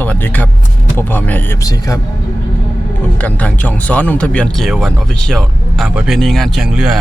สวัสดีครับพ่อพ่อแม่เอฟซีครับพบกันทางช่องซ้อนนมทะเบียนเจวันออฟฟิเชียลอ่าประเพณีงานแข่งเรือ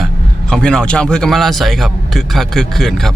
ของพี่น้องช่างเพื่อกำมะลาใสครับคือคักคือคืนครับ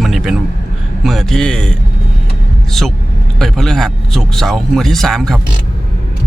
มันนี่เป็นเมื่อที่สุกเอ้ยพฤหัสสุกเสาร์เมื่อที่สามครับ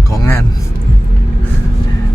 ของงาน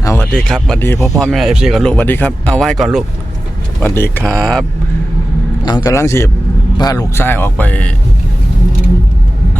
เอาสวัสดีครับสวัสดีพ่อพ่อแม่เอฟซีก่อนลูกสวัสดีครับเอาไหว้ก่อนลูกสวัสดีครับเอากำลังสีพาลูกชายออกไป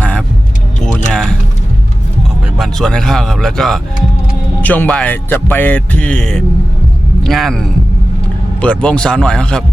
หาปู ยาออกไปบันสวนให้ข้าวครับ แล้วก็ช่วงบ่ายจะไปที่งานเปิดวงสาวหน่อยครับ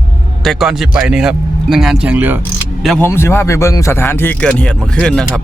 แต่ก่อนที่ไปนี่ครับงานแข่งเรือ เดี๋ยวผมสิพาไปเบิ่งสถานที่เกิดเหตุเมื่อคืนนะครับ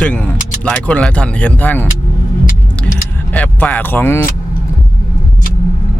ซึ่งหลายคนหลายท่านเห็นทั้งแอบฝ่าของ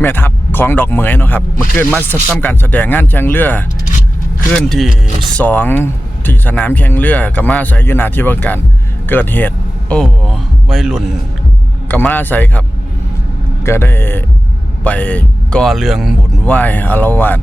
แม่ทัพของดอกเหมยเนาะครับ เมื่อคืนมาทำการแสดงงานแข่งเรือขึ้นที่สองที่สนามแข่งเรือกับมาใสยยุนาที่ว่าการ เกิดเหตุ โอ้วัยรุ่นกับมาใสครับ ก็ได้ไปก่อเรื่องบุญไหว้อารวาส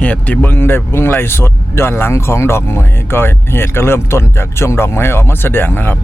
เหตุที่เบิ้งได้เบิ้งไล่สดย้อนหลังของดอกเหมยก็เหตุก็เริ่มต้นจากช่วงดอกเหมยออกมาแสดงนะครับ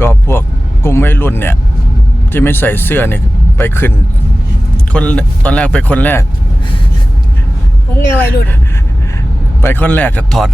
ก็พวกกลุ่มวัยรุ่นเนี่ย ที่ไม่ใส่เสื้อเนี่ยไปขึ้น คนตอนแรกไปคนแรกผมไงวัยรุ่น ไปคนแรกก็ถอด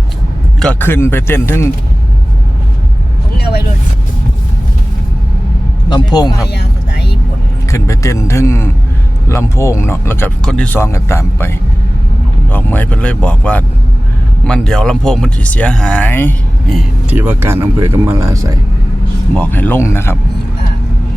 ก็ขึ้นไปเต้นถึงผมไง วัยรุ่นลำโพงครับยาสไตล์ญี่ปุ่นขึ้นไปเต้นถึงลำโพงเนาะแล้วกับคนที่สองก็ตามไป ดอกไม้เป็นเลยบอกว่า มันเดี๋ยวลำโพงมันสิเสียหาย นี่ ที่ว่าการอำเภอกำมะลาใส่บอกให้ลงนะครับอ่า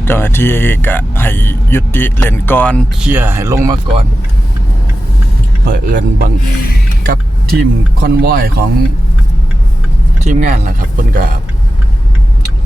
เจ้าหน้าที่ก็ให้ยุติเล่นก่อนเคลียร์ให้ลงมาก่อนเพื่อเอือนบังกับทีมคอนวอยของทีมงานล่ะครับเพิ่นก็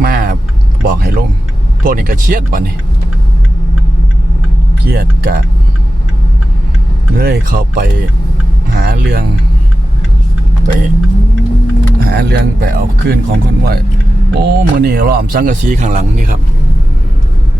มาบอกให้ลงพวกนี้ก็เครียดบ่นี่เครียดกะเลยเข้าไปหาเรื่อง ไป หาเรื่องไปเอาคืนของคอนวอยโอ้มื้อนี้ล้อมสังกะสีข้างหลังนี่ครับ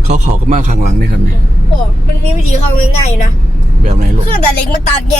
เขาเขาก็มาข้างหลังนี่ครับนี่โอ้มันมีวิธีเข้าง่ายๆอยู่นะแบบไหนลูกเครื่องตัดเหล็กมันตัดไง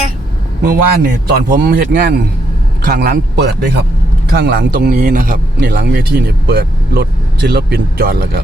เมื่อวานเนี่ยตอนผมเฮ็ดงานข้างหลังเปิดด้วยครับ ข้างหลังตรงนี้นะครับนี่หลังเวทีนี่เปิดรถศิลปินจอดแล้วก็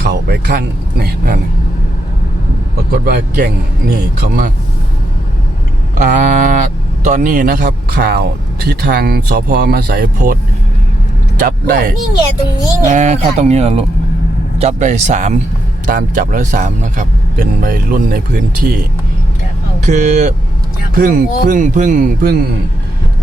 เข้าไปข้างนี่นั่นน่ะปรากฏว่าเก่งนี่เขามาอ่าตอนนี้นะครับ ข่าวที่ทางสพมาใส่โพสต์จับได้นี่ไงตรงนี้ไงอ่าเข้าตรงนี้แล้วลูกจับได้สามตามจับแล้วสามนะครับ เป็นวัยรุ่นในพื้นที่ คือเพึ่งเพึ่งเพึ่งเพึ่ง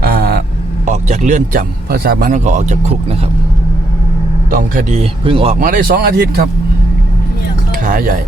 อ่าออก จากเลื่อนจำภาษาบ้านเราก็ออกจากคุกนะครับ ต้องคดีเพึ่งออกมาได้สองอาทิตย์ครับเนี่ยเขาขาใหญ่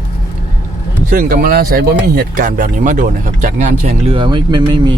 ซึ่งกำมะลาใสบ่มีเหตุการณ์แบบนี้มาโดนนะครับ จัดงานแข่งเรือไม่ไม่ไม่มี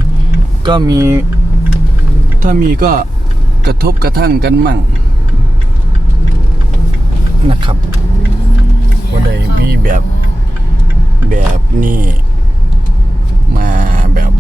ก็มี ถ้ามีก็กระทบกระทั่งกันมั่งนะครับว่าได้มีแบบแบบนี้มาแบบ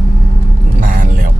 นานแล้ว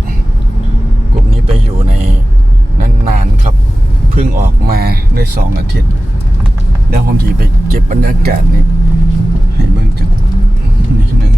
กลุ่มนี้ไปอยู่ในนั้นนานครับ เพิ่งออกมาได้ สองอาทิตย์เดี๋ยวผมถีไปเก็บบรรยากาศนี่ให้เบิ่งกันนิดนึง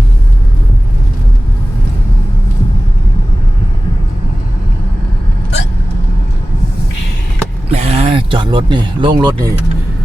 นะจอดรถนี่โล่งรถนี่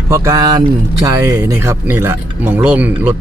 เพราะการใช้นี่ครับนี่แหละมองโล่งรถ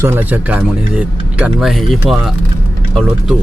ส่วนราชการมองนี้สิกันไว้ให้อีพ่อเอารถตู้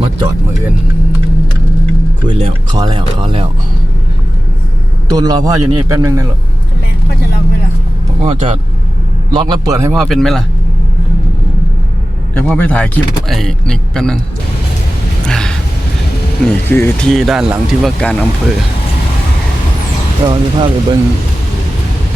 มาจอดมืออื่นคุยแล้วขอแล้วขอแล้ว ตูนรอพ่ออยู่นี่แป๊บนึงนะลูกใช่ไหมพ่อจะล็อกไหมล่ะพ่อจะล็อกแล้วเปิดให้พ่อเป็นไหมล่ะ เดี๋ยวพ่อไปถ่ายคลิปไอ้นี่กันนึงอ่านี่คือที่ด้านหลังที่ว่าการอำเภอเราจะพาไปเบิ่ง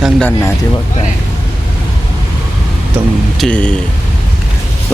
ทางด้านหน้าที่ว่าการตรงที่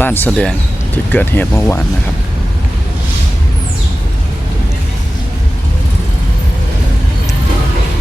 ลานแสดงที่เกิดเหตุเมื่อวานนะครับ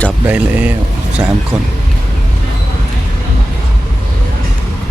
จับได้แล้วสามคน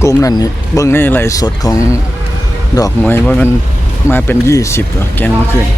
กลุ่มนั้นนี่เบิ่งในไหลสดของดอกไม้ว่ามันมาเป็นยี่สิบเหรอแกงเมื่อคืน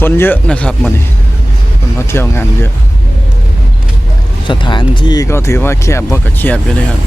คนเยอะนะครับมันนี่คนมาเที่ยวงานเยอะ สถานที่ก็ถือว่าแคบว่ากระเชียบอยู่เลยครับ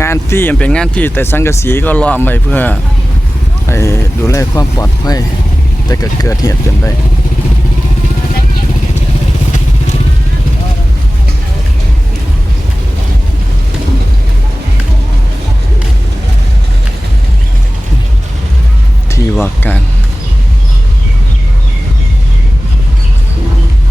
งานพี่มันเป็นงานพี่แต่สังกะสีก็ล้อมไว้เพื่อ ไปดูแลความปลอดภัยแต่เกิดเกิดเหตุจนได้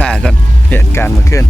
ถามแม่ข่าก่อนเหตุการณ์มื่อคืน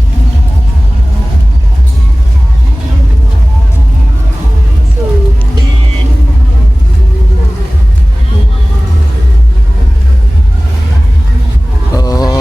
โอ้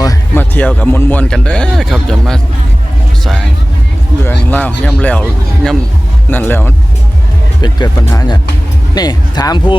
ยมาเที่ยวกับมวนๆกันเด้อครับจะมาสางเรื่องเล่าย่ำแล้วย่ำนั่นแล้วเป็นเกิดปัญหาเนี่ยนี่ถามผู้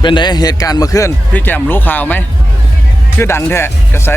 เป็นไงเหตุการณ์มื่อคืนพี่แกมรู้ข่าวไหมคือดังแท้กระใส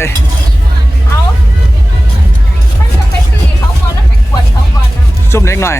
ซุ่มเล็กหน่อย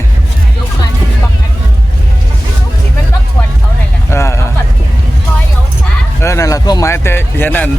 ยกมันบังกันลูกศิมันรบกวนเขาเลยแหละเออเออเขาก็ปล่อยเอาซะเออนั่นแหละก็หมายแต่เห็นนั่น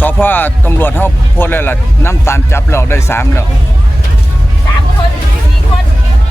สพตำรวจเขาโพดเลยล่ะน้ำตามจับเราได้สามแล้วสามคนสี่คน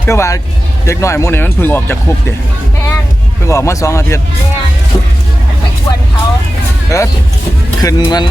ก็ว่าเด็กน้อยหมูนี่มันเพิ่งออกจากคุกเดิแมนเพิ่งออกมาสองอาทิตย์แม่นมันไปกวนเขาเออขึ้นมัน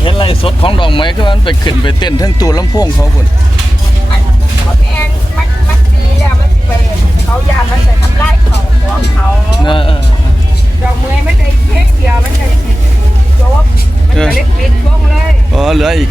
เห็นไรสดของดอกไม้ก็มันไปขึ้นไปเต้นทั้งตู้ลำโพงเขาบุญอัน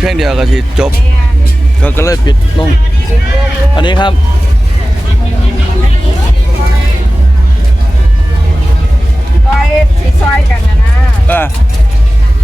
เหลืออีกเพียงเดียวก็สิจบแม่นก็ก็เลยปิดลงปิดวงเลยอันนี้ครับ ซอยสิซอยกันนะนะเออ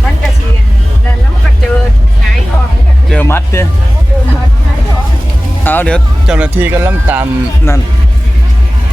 มันกระเชียนแล้วมันก็เจอหงายทองเจอมัดเด้เจอหงายทองเอาเดี๋ยวเจ้าหน้าที่ก็ลังตามนั่น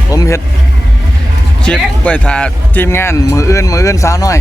ผมเฮ็ดคลิปไว้ถ่าทีมงานมืออื่นมืออื่นสาวน้อย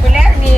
ไปแรกนี่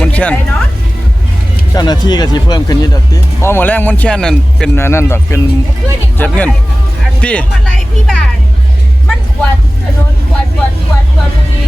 มันแค่น ไปเนาะ เจ้าหน้าที่ก็สิเพิ่มขึ้นอีกดอกติอ๋อมื้อแรกมันแค่นนั่นเป็นอันนั่นดอกเป็นคือนี่เจ็บเงิน พี่พี่อะไรพี่บ้านมันขวดถนนขวดขวดขวดขวดมันมี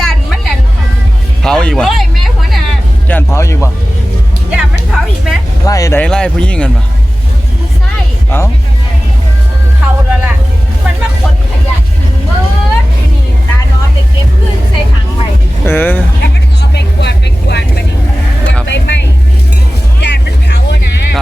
ยันมันยันเผาอีกบ่โอ้ยแม่หัวหน้าย่านเผาอีกบ่อย่ามันเผาอีกไหมไล่ใดไล่ผู้หญิงกันบ่ผู้ใช่เอ้า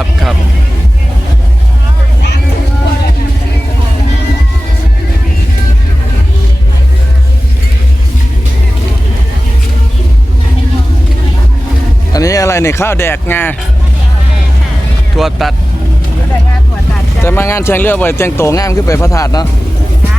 ครับครับอันนี้อะไรเนี่ยข้าวแดกงาถั่วตัดแต่งานหัวตัดจะมางานแข่งเรือบ่ได้แต่งตัวงามขึ้นไปพระธาตุเนาะนะ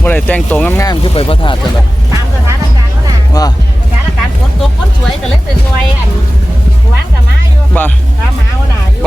บ่ได้แต่งตัวงามๆขึ้นไปพระธาตุจังได๋ตามสถานการณ์แล้วนะว่าสถานการณ์ฝนตกคนสวยก็เลยไปซวยอัน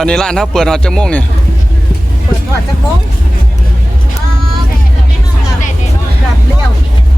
าหัวหน้าอยู่วันนี้ร้านเฮาเปิดฮอดจังโมงเนี่ยเปิดตรวจจักรมงจับเลี้ยว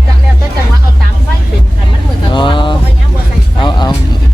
จับเลี้ยวแต่จังหวะเอาตามไฟเป็นคันมันมือกับตัวเอาไปย่างบัวใส่ไฟเอาเอา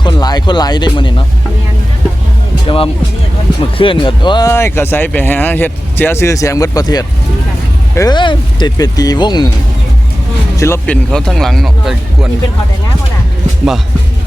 คนหลายคนหลายเด้มื้อนี้เนาะเรียนแต่ว่าเมื่อคืนก็โอ้ยก็ใส่ไปหาเฮ็ดเสียชื่อเสียงเบิดประเทศ เอ้ยติดไปตีวงศิลปินเขาทั้งหลังเนาะไปกวนเป็นขอได้แล้วหัวหน้าบ่เดี๋ยว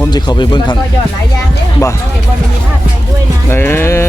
ผมสิเข้าไปเบิ่งข้างก็ยอดหลายอย่างเนี่ยบ่เก็บบอลมีผ้าไทยด้วยนะเอ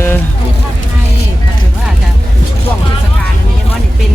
อมีผ้าไทยก็ถือว่าจะช่วงเทศกาลอันนี้ว่านี่เป็น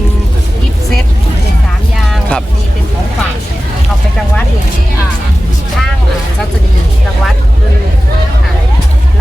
กิฟต์เซตเป็นสามอย่างครับนี่เป็นของฝากเอาไปจังหวัดอื่นอ่าข้างอ่ารัชนีจังหวัดอื่นอ่า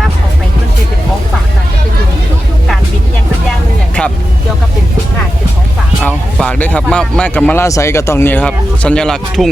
รับเอาไปมันจะเป็นของฝากอาจจะเป็นอยู่การบินอยังสักอย่างหนึงอย่างครับเกี่ยวกับเป็นสินค้าเป็นของฝาก เอาฝากด้วยครับมามากับมาลาไสก็ต้องนี่ครับ สัญลักษณ์ทุ่ง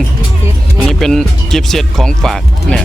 อันนี้เป็นกิฟต์เซตของฝากเนี่ย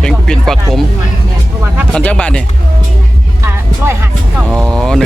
เป็นปิ่นปักผมเพราะว่าถ้าพันจักบาทนี่อ่าร้อยห้าสิบเก้าอ๋อ159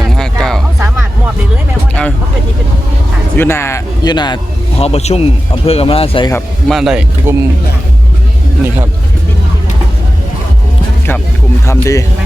159เขาสามารถมอบได้เลยไหมว่าเอาเขาเป็นนี่เป็นอ่าอยู่หน้าอยู่หน้าหอประชุมอำเภอกำมะลาไสครับ มาได้กลุ่มนี่ครับ ครับกลุ่มทำดีเด็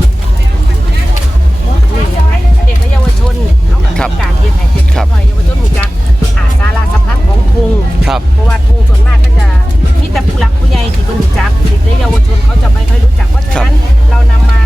ครับเพราะว่าทุงส่วนมากก็จะมีแต่ผู้หลักผู้ใหญ่ที่เพิ่นรู้จักเด็กและเยาวชนเขาจะไม่ค่อยรู้จักเพราะฉะนั้นเรานำมา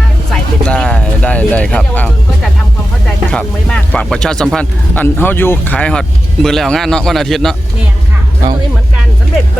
ได้ได้ครับเยาวเอาชนก็จะทำความเข้าใจจากครับลุงไว้มากฝากประชาสัมพันธ์ อันเฮาอยู่ขายฮอดมือแล้วงานเนาะวันอาทิตย์เนาะ เนียนค่ะแล้วเอา ตรงนี้เหมือนกันสำเร็จวัย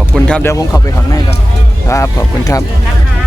ขอบคุณครับ เดี๋ยวผมเข้าไปข้างในก่อนครับ ขอบคุณครับ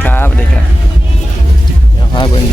ครับสวัสดีครับ เดี๋ยวพาเบิ่ง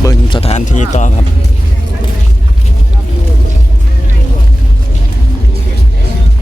เบิ่งสถานที่ต่อครับ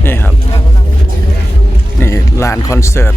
นี่ครับ นี่ลานคอนเสิร์ต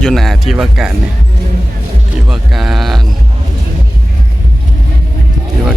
อยู่หนาที่ว่าการนี่ที่ว่าการ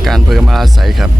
การเพิ่มาอาศัยครับ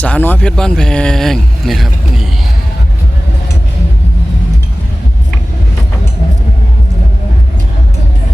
สาวน้อยเพชรบ้านแพงนี่ครับนี่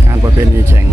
งานประเพณีแข่ง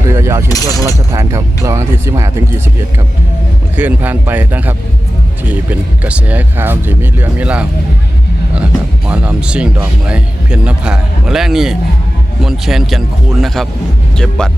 เรือยาวชิงถ้วยพระราชทานครับระหว่างที่15ถึง21ครับเมื่อคืนผ่านไปนะครับ ที่เป็นกระแสข่าวที่มีเรือมีเล่านะครับหมอลำซิ่งดอกเหมยเพียนนภาเมื่อแรกนี่มนต์แคนแก่นคูณนะครับ เก็บบัตร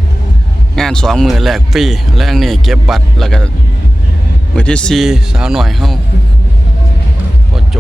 งานสองมือแรกฟรีแรกนี่เก็บบัตรแล้วก็มือที่สี่สาวหน่อยเฮาพ่อโจ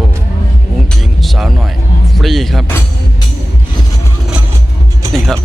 วุ้งอิงสาวหน่อยฟรีครับ นี่ครับ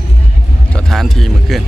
สถานที่เมื่อคืน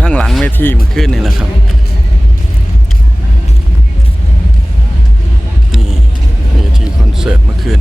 ทั้งหลังเวทีเมื่อคืนนี่แหละครับ นี่เวทีคอนเสิร์ตเมื่อคืน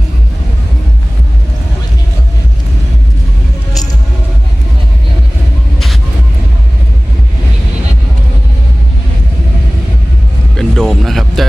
เป็นโดมนะครับ แต่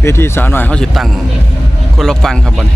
เวทีสาวหน่อยเขาสิตั้งคนละฟังครับบัดน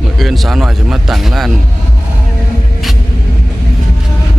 เมื่ออื่นสาวหน่อยจะมาตั้งร้าน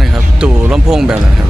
นี่ครับ ตู่ลำโพงแบบนั้นครับ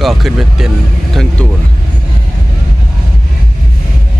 ก็ขึ้นไปเต้นเทั้งตู่น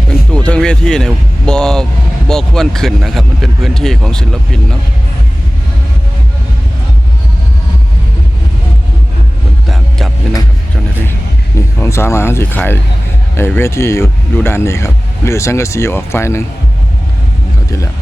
เทั้งตู่เทั้งเวทีเนี่ยบอบอควรขึ้นนะครับ มันเป็นพื้นที่ของศิลปินเนาะเพิ่นตามจับนี่นะครับเจ้าหน้าที่นี่ของสาวหน่อยเขาสิขายไอ้เวทีอยู่อยู่ด้านนี้ครับหรือสังกะสีออกไฟหนึ่งเขาที่แล้ว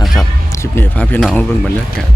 นะครับ คลิปนี้พาพี่น้องมาเบิ่งบรรยากาศ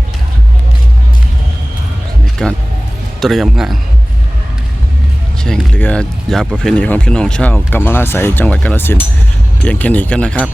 เตรียมงาน แข่งเรือยาวประเพณีของพี่น้องชาวกำมะลาใสยจังหวัดกาฬสินธุ์เพียงแค่นี้กันนะครับ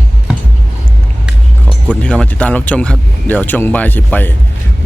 ขอบคุณที่เข้ามาติดตามรับชมครับ เดี๋ยวช่วงบ่ายสิไป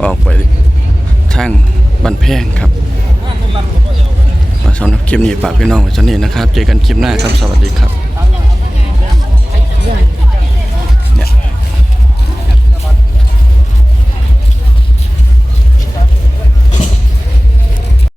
ออกไปทางบันแพงครับมาสำหรับคลิปนี้ฝากพี่น้องไว้เท่านี้นะครับ เจอกันคลิปหน้าครับ สวัสดีครับ